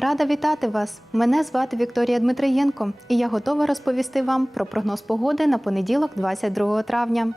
Рада вітати вас! Мене звати Вікторія Дмитриєнко, і я готова розповісти вам про прогноз погоди на понеділок, 22 травня.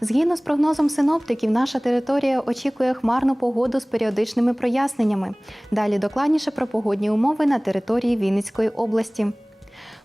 Згідно з прогнозом синоптиків, наша територія очікує хмарну погоду з періодичними проясненнями. Далі докладніше про погодні умови на території Вінницької області.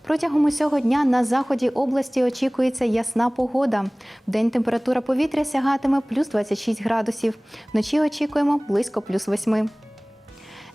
Протягом усього дня на заході області очікується ясна погода. Вдень температура повітря сягатиме плюс 26 градусів. Вночі очікуємо близько плюс 8.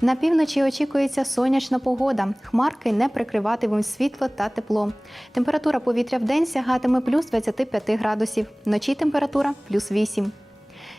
На півночі очікується сонячна погода. Хмарки не прикриватимуть світло та тепло. Температура повітря в день сягатиме плюс 25 градусів. Вночі температура плюс 8.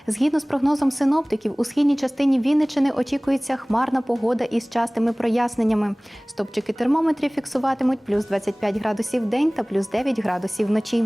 Згідно з прогнозом синоптиків, у східній частині Вінничини очікується хмарна погода із частими проясненнями. Стопчики термометрів фіксуватимуть плюс 25 градусів в день та плюс 9 градусів вночі.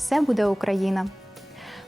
Все буде Україна!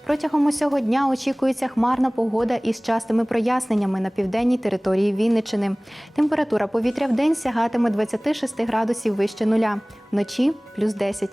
Протягом усього дня очікується хмарна погода із частими проясненнями на південній території Вінничини. Температура повітря в день сягатиме 26 градусів вище нуля, вночі плюс 10.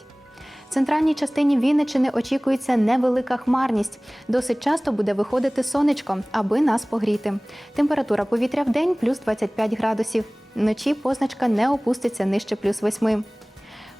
В центральній частині Вінничини очікується невелика хмарність. Досить часто буде виходити сонечко, аби нас погріти. Температура повітря в день плюс 25 градусів. Вночі позначка не опуститься нижче плюс 8.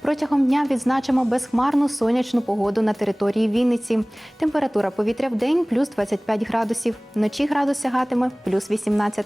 Протягом дня відзначимо безхмарну сонячну погоду на території Вінниці. Температура повітря в день плюс 25 градусів. Вночі градус сягатиме плюс 18.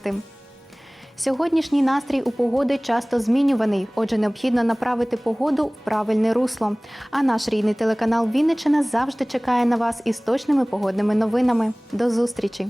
Сьогоднішній настрій у погоди часто змінюваний, отже, необхідно направити погоду в правильне русло. А наш рідний телеканал Вінниччина завжди чекає на вас із точними погодними новинами. До зустрічі!